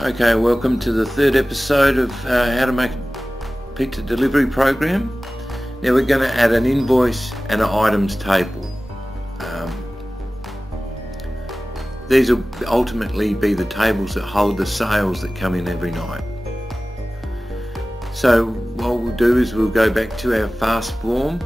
Okay, welcome to the third episode of uh, how to make a pizza delivery program. Now we're going to add an invoice and an items table. Um, these will ultimately be the tables that hold the sales that come in every night. So what we'll do is we'll go back to our fast form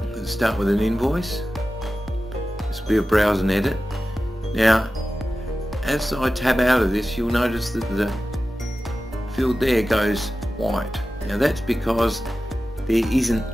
and start with an invoice. This will be a browse and edit. Now as I tab out of this you'll notice that the field there goes white. Now that's because there isn't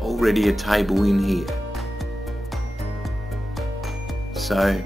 already a table in here. So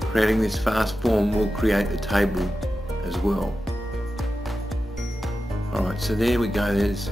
creating this fast form will create the table as well. Alright, so there we go, there's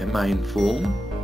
our main form.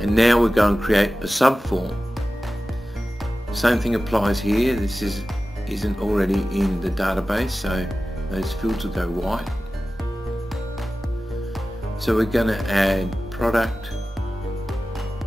And now we're going to create a subform. Same thing applies here, this is, isn't already in the database so those fields will go white. So we're going to add product,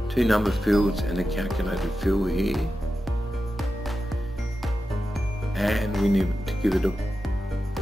two number fields and a calculated field here. And we need to give it a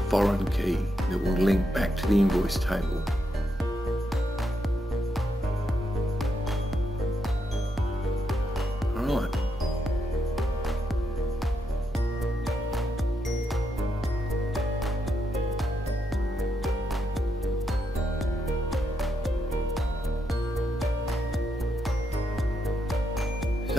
foreign key that will link back to the invoice table.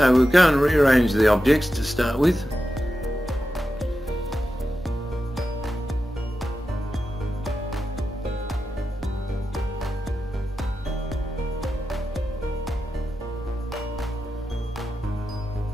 So we'll go and rearrange the objects to start with.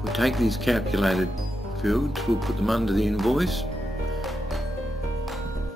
We'll take these calculated fields, we'll put them under the invoice.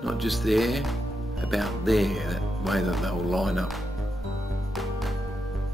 Not just there, about there, that way that they'll line up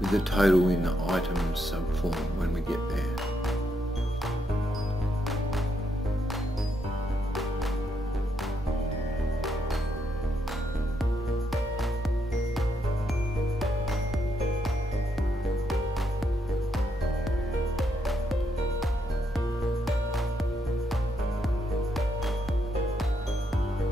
with the total in the items subform when we get there.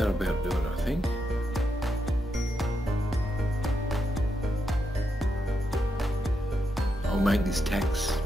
That'll about do it, I think. I'll make this tax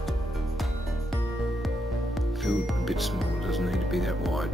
field a bit small, it doesn't need to be that wide.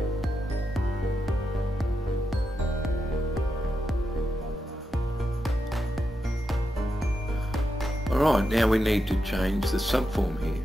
Alright, now we need to change the subform here.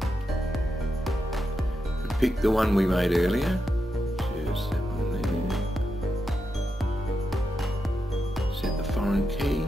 Pick the one we made earlier. Key.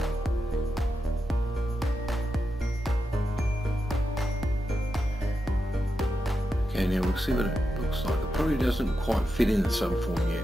Okay, now we'll see what it looks like. It probably doesn't quite fit in the subform yet.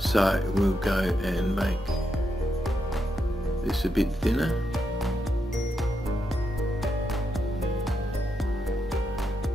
so we'll go and make this a bit thinner.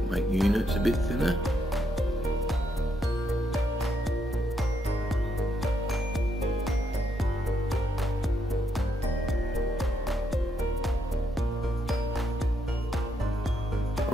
Make units a bit thinner.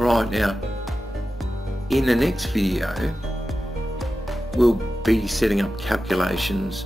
Right now, in the next video, we'll be setting up calculations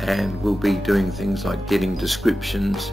and we'll be doing things like getting descriptions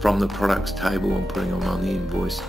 from the products table and putting them on the invoice.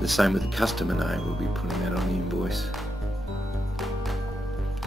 The same with the customer name, we'll be putting that on the invoice.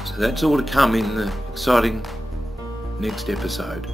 So that's all to come in the exciting next episode.